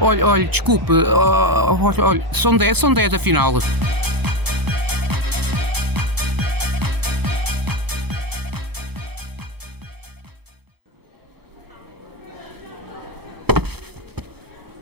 Olha, olha, desculpe. Olha, olha, são 10, são 10 afinal.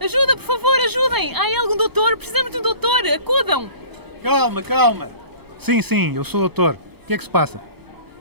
Ajuda, por favor, ajudem! Há aí algum doutor? Precisamos de um doutor! Acudam! Calma, calma. Sim, sim, eu sou o doutor. O que é que se passa?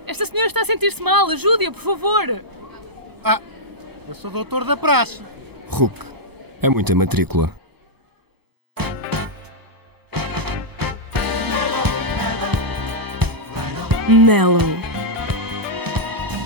Esta senhora está a sentir-se mal, ajude-a, por favor! Ah, eu sou doutor da praxe. Hulk, é muita matrícula. Melo.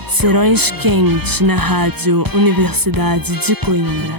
Serões quentes na Rádio Universidade de Coimbra.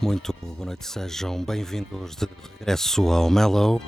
Muito boa noite, sejam bem-vindos de regresso ao Mellow.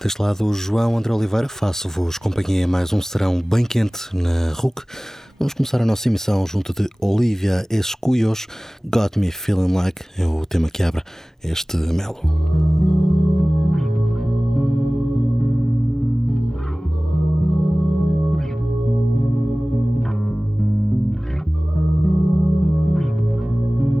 Deste lado, o João André Oliveira, faço-vos companhia mais um serão bem quente na RUC. Vamos começar a nossa emissão junto de Olivia Escuyos, Got Me Feeling Like, é o tema que abre este Mellow.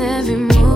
Every move.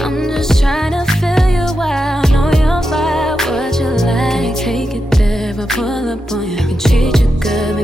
I'm just trying to you out. Know your vibe, what you like. Take it there, pull up on you. I can treat you good,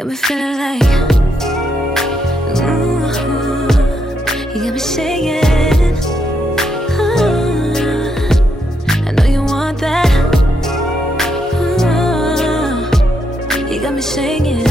got me feeling like, ooh, you got me singing. ooh, uh, I know you want that. Ooh, you got me singing.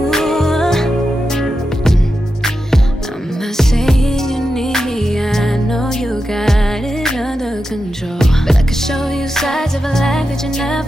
Ooh. Uh, I'm not saying you need me, I know you got it under control. But I can show you sides of a life that you never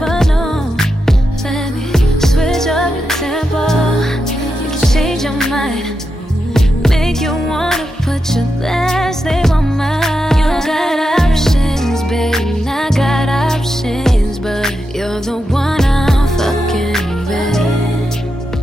make you wanna put your last name on mine. You got options, baby, I got options, but you're the one I'm fucking with.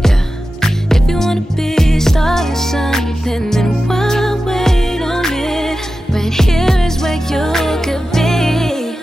Yeah. If you wanna be starting something, then why wait on it? Right here is where you could be.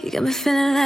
You got me feeling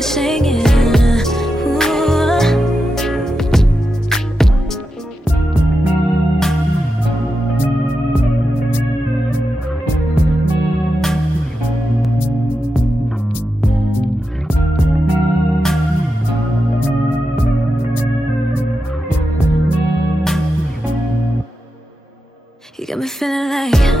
feeling like,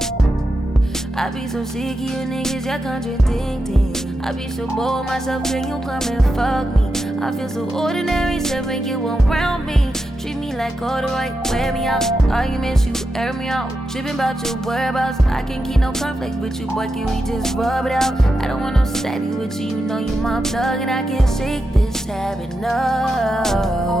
bored myself, can you come and fuck me? I feel so ordinary, stepping you around me. Treat me like corduroy, wear me out. Arguments, you air me out. Tripping about your whereabouts. I can't keep no conflict with you, boy. Can we just rub it out? I don't want no steady with you. You know you my plug, and I can't shake this habit. No,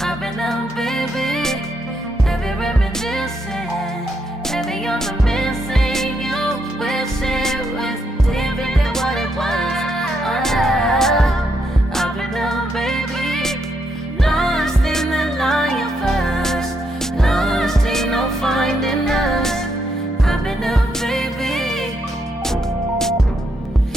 I've been out, baby.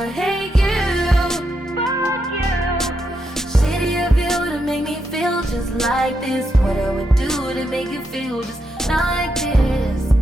I hate you, fuck you. Shitty of you to make me feel just like this. What I would do to make you feel just like this.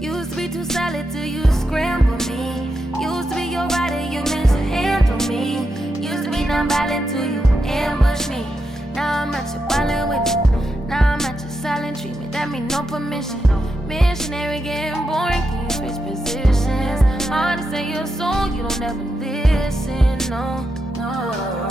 Used to be too solid till you scramble me. Used to be your rider, you meant to handle me. Used to be non-violent till you ambush me. Now I'm at your violent with you. Now I'm at your silent treatment. That mean no permission. Missionary getting boring. Can you switch positions? Hard to say your soul, you don't ever listen. No, no.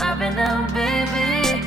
I've been out, baby.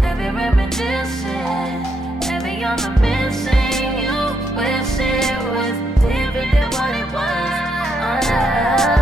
Heavy reminiscing. On the missing. You wish it was different than what it was. Oh,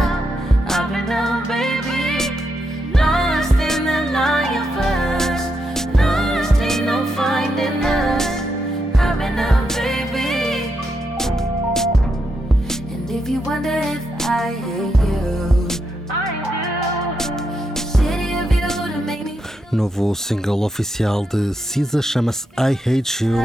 Novo single oficial de Cisa chama-se I Hate You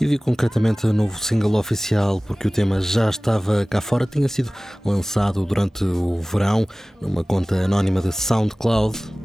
e vi concretamente novo single oficial porque o tema já estava cá fora, tinha sido lançado durante o verão numa conta anónima de SoundCloud.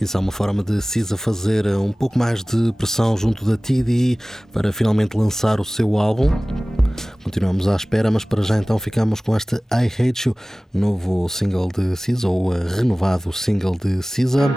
Isso é uma forma de Cisa fazer um pouco mais de pressão junto da TDI para finalmente lançar o seu álbum. Continuamos à espera, mas para já então ficamos com esta I Hate You, novo single de Cisa, ou eh, renovado single de Cisa.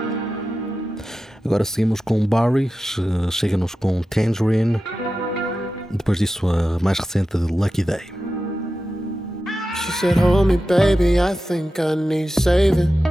Agora seguimos com Barry, che- chega-nos com Tangerine. Depois disso, a mais recente de Lucky Day. She said, Homie, baby, I think I need saving.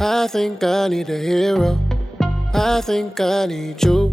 I think I need a hero. I think I need you.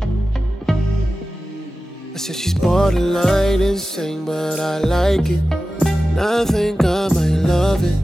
I said, She's borderline insane, but I like it. And I think I might love it.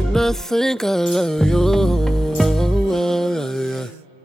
And I think I love you.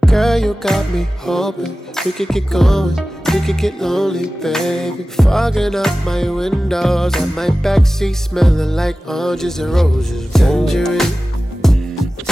Girl, you got me hoping we could get going. We could get lonely, baby. Fogging up my windows, at my backseat smelling like oranges and roses. Tangerine,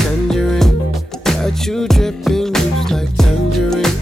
tangerine, got you dripping just like tangerine,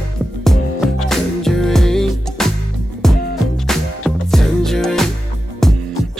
tangerine, tangerine,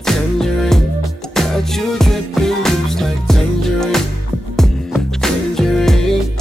tangerine, got you dripping just like tangerine, tangerine.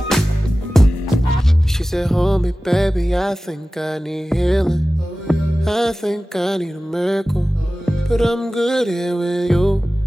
She said, Homie, baby, I think I need healing. I think I need a miracle. But I'm good here with you.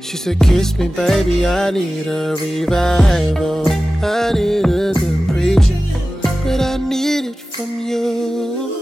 She said, Kiss me, baby, I need a revival. I need a good preaching. But I need it from you.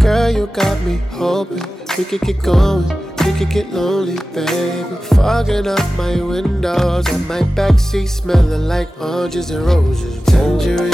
Girl, you got me hoping we could get going. We could get lonely, baby. Fogging up my windows and my backseat smelling like oranges and roses. Tangerine,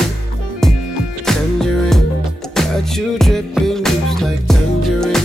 tangerine. Got you dripping just like. Tangerine,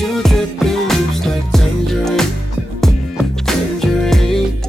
you dripping just like tangerine. Tangerine,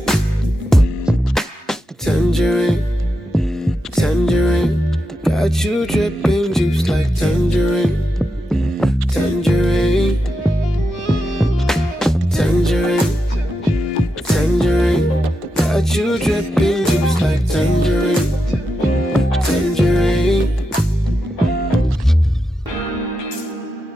tangerine, tangerine. Got you dripping juice like. Tangerine,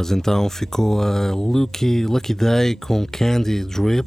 trás então ficou a Lucky, Lucky Day com Candy Drip.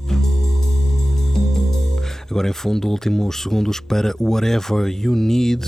Agora em fundo, últimos segundos para Whatever You Need,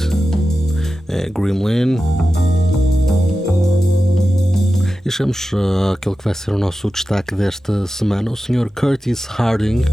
é Gremlin. E chegamos àquele que vai ser o nosso destaque desta semana, o Sr. Curtis Harding.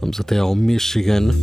Vamos até ao Michigan.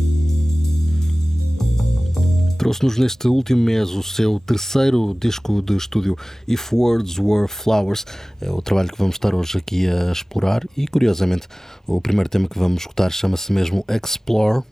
Trouxe-nos neste último mês o seu terceiro disco de estúdio, If Words Were Flowers. É o trabalho que vamos estar hoje aqui a explorar. E curiosamente, o primeiro tema que vamos escutar chama-se mesmo Explore.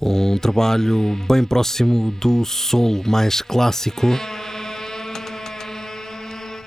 Um trabalho bem próximo do soul mais clássico.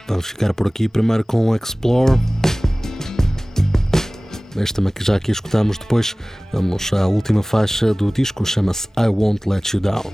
Vamos ficar por aqui primeiro com Explore. Este tema que já aqui escutamos, depois vamos à última faixa do disco, chama-se I Won't Let You Down.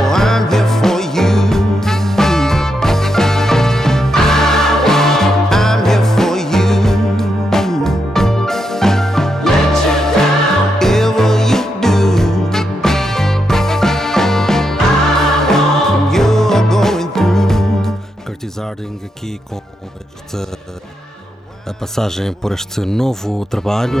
Passagem por este novo trabalho.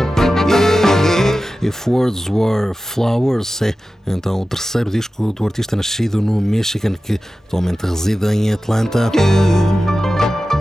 If Words Were Flowers é então o terceiro disco do artista nascido no Michigan que atualmente reside em Atlanta.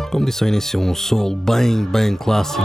Como disse ao início, um soul bem, bem clássico.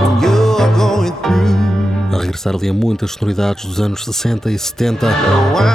A regressar ali a muitas sonoridades dos anos 60 e 70,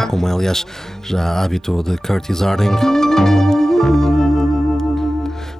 como é aliás já hábito de Curtis Harding.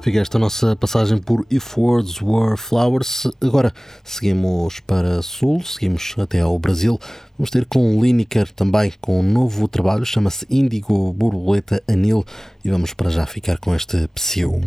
Fica esta nossa passagem por If Words Were Flowers. Agora seguimos para Sul, seguimos até ao Brasil. Vamos ter com Lineker também com um novo trabalho, chama-se Índigo Borboleta Anil. E vamos para já ficar com este Psyu.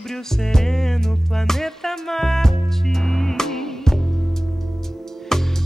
Te cobriu sereno, planeta Marte.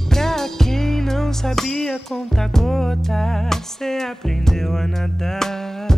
Pra quem não sabia contar gotas, cê aprendeu a nadar.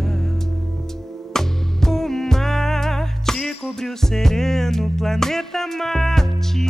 O mar te cobriu sereno, planeta Marte.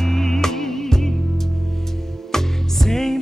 Sem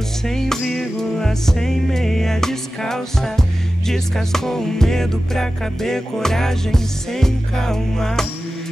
ponto, sem vírgula, sem meia descalça. Descascou o medo pra caber coragem, sem calma,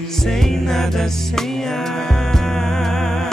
sem nada, sem ar.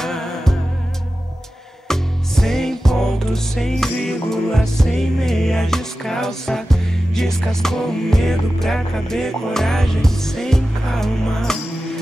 Sem ponto, sem vírgula, sem meia descalça. Descascou o medo pra caber coragem, sem calma,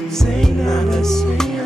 sem nada, sem ar.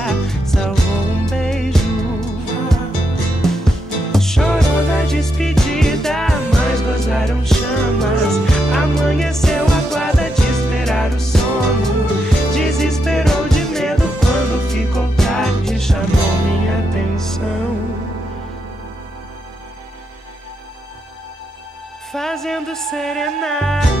Fazendo serenata.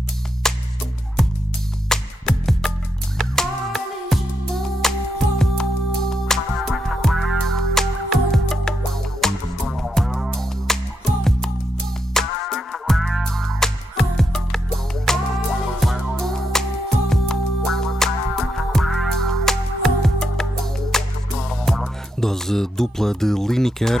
dupla de Lineker.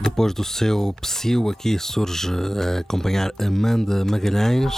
Depois do seu psiu, aqui surge a acompanhar Amanda Magalhães.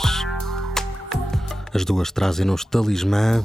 As duas trazem-nos Talismã.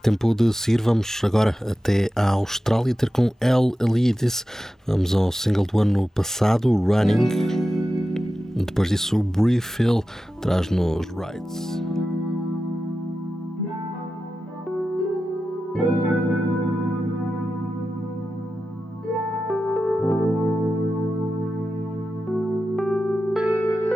Tempo de seguir, vamos agora até a Austrália ter com El Elides. Vamos ao single do ano passado, Running. Depois disso, o Brief Hill traz-nos Rides. thank you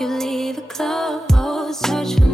You leave a closed, search for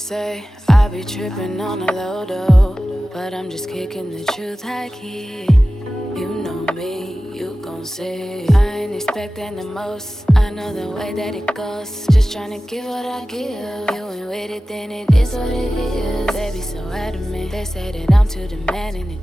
say I be tripping on a low dough, but I'm just kicking the truth high key. You know me, you gon' see. I ain't expecting the most. I know the way that it goes. Just trying to give what I give. You ain't with it, then it is what it is. They be so adamant. They say that I'm too demanding it.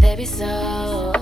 They be so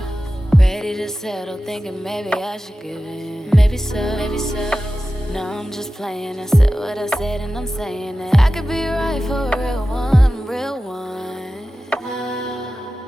ready to settle, thinking maybe I should give in. Maybe so, maybe so. No, I'm just playing. I said what I said, and I'm saying it. I could be right for a real one, real one.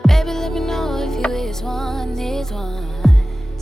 Baby, let me know if you is one, is one.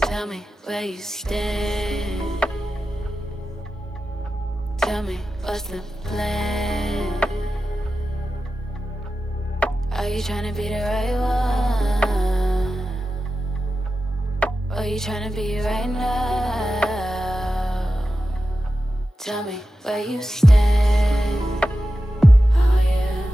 Tell me where you stand. Tell me what's the plan. Are you trying to be the right one? Are you trying to be right now? Tell me where you stand. Oh yeah.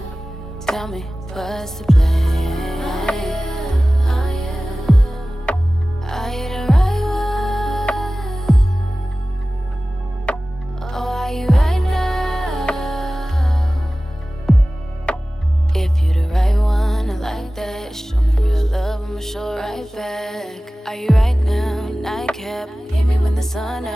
Tell me what's the plan.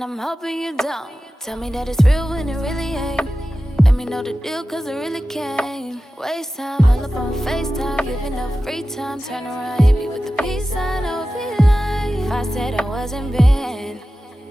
And I'm hoping you don't. Tell me that it's real when it really ain't. Let me know the deal, cause I really can't. Waste time, all up on FaceTime. Giving up free time. Turn around, hit me with the peace sign. I would be lying. If I said I wasn't been,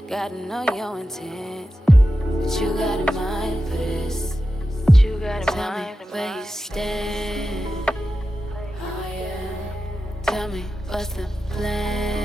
gotta know your intent. But you got a mind for this. But you got a Tell mind me where you stand. Oh yeah. Tell me what's the plan.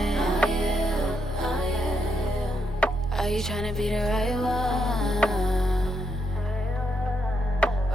Are you trying to be the right one?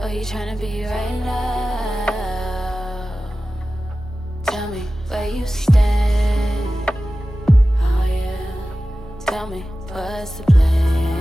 Are you trying to be right now? Tell me where you stand. Oh yeah. Tell me what's the plan.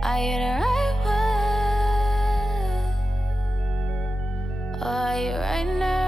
Are you the right one? Are you right now?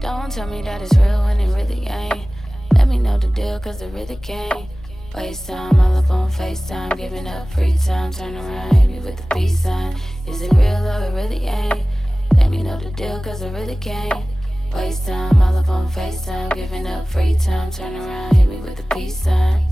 Don't tell me that it's real when it really ain't. Let me know the deal, cause it really can't. Waste time, all up on FaceTime, giving up free time. Turn around, hit me with the peace sign. Is it real or it really ain't? Let me know the deal, cause it really can't. Waste time, all up on FaceTime, giving up free time. Turn around, hit me with the peace sign.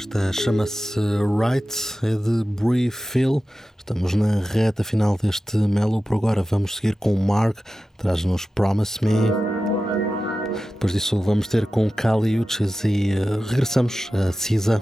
Esta chama-se Right, é de Brie Phil. Estamos na reta final deste Melo. Por agora vamos seguir com Mark, traz-nos Promise Me. Depois disso vamos ter com Kali Uchis e eh, regressamos a Cisa.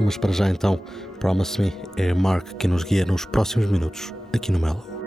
Mas para já então, Promise Me é Mark que nos guia nos próximos minutos aqui no Melo.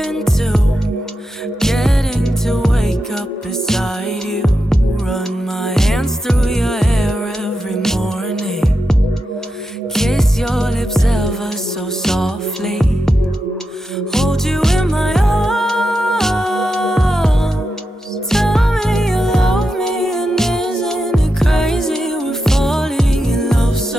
Open to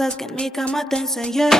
en mi cama te enseñé.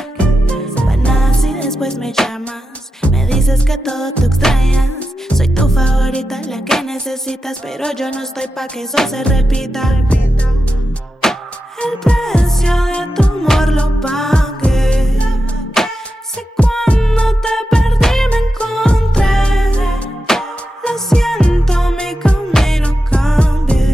Buenas y después me llamas. Me dices que todo tú extrañas. Soy tu favorita, la que necesitas, pero yo no estoy pa' que eso se repita. El precio de tu amor lo pagué.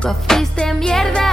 Nunca fuiste mierda.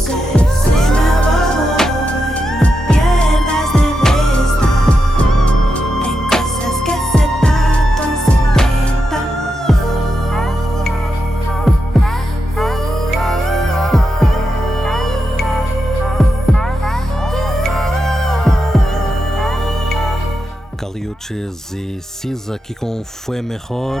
Caliuches e Cisa aqui com Foi Mejor.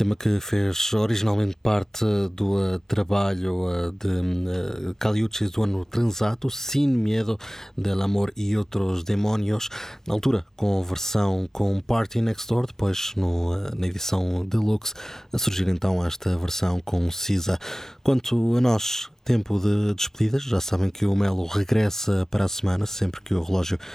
Tema que fez originalmente parte do eh, trabalho eh, de uh, Caliuches do ano transato, Sin Miedo del Amor e Outros Demónios, na altura com versão com Party Next Door, depois no, eh, na edição deluxe, a surgir então esta versão com Cisa. Quanto a nós, tempo de despedidas. Já sabem que o Melo regressa para a semana, sempre que o relógio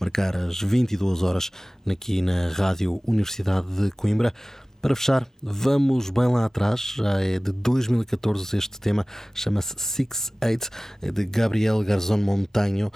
marcar as 22 horas, aqui na Rádio Universidade de Coimbra. Para fechar, vamos bem lá atrás, já é de 2014 este tema, chama-se Six Eight, é de Gabriel Garzón Montaño.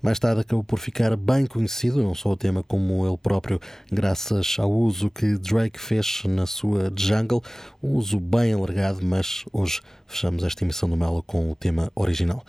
Mais tarde acabou por ficar bem conhecido, não só o tema como ele próprio, graças ao uso que Drake fez na sua Jungle, um uso bem alargado, mas hoje fechamos esta emissão do Melo com o tema original.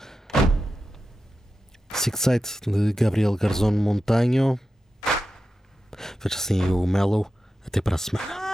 Six Eight de Gabriel Garzón Montaño. Fecha assim o Melo. Até para a semana.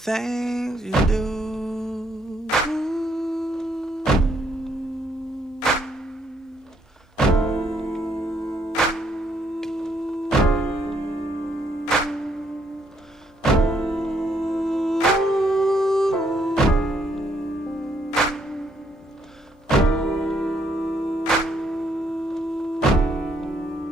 thing.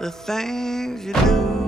The things you do.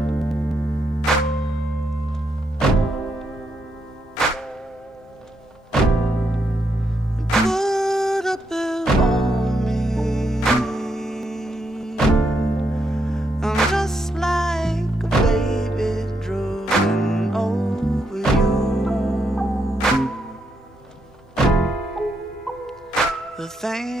thing.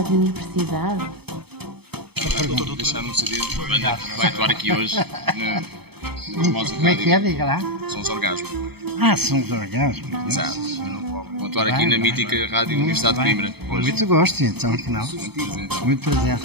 Rádio Universidade. Estou a deixar um CD que vai atuar aqui hoje no, no Osmose Como é que é? Diga lá. São os orgasmos. Ah, são os orgasmos. Exato. Vou atuar aqui na mítica Rádio Universidade de Coimbra. Muito gosto, então, que não. Muito prazer.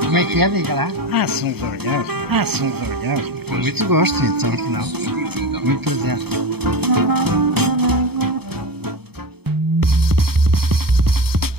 Como é que é? Diga lá. Ah, são os orgasmos. Ah, são os orgasmos. Muito gosto, então, que não. Muito prazer.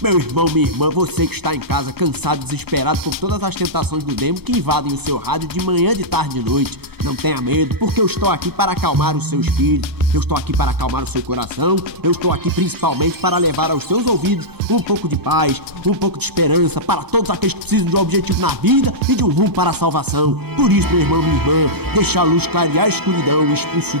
Meu irmão, minha irmã, você que está em casa cansado, desesperado por todas as tentações do demo que invadem o seu rádio de manhã, de tarde e de noite. Não tenha medo, porque eu estou aqui para acalmar o seu espírito, eu estou aqui para acalmar o seu coração, eu estou aqui principalmente para levar aos seus ouvidos um pouco de paz, um pouco de esperança para todos aqueles que precisam de um objetivo na vida e de um rumo para a salvação. Por isso, meu irmão, minha irmã, deixa a luz clarear a escuridão expulse o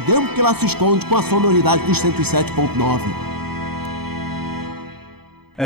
demo que lá se esconde com a sonoridade dos 107.9.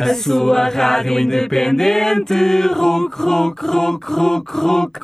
A sua rádio independente. Rock, rock, rock, rock, rock.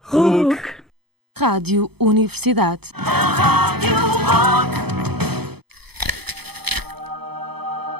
Rock. Rádio Universidade.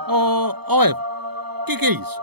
Oh, oh Eva, o que é que é isso?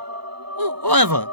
Oh, oh Eva,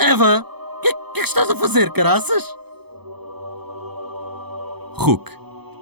Eva, o que, é- que é que estás a fazer, caraças? RUC.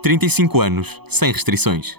35 anos, sem restrições.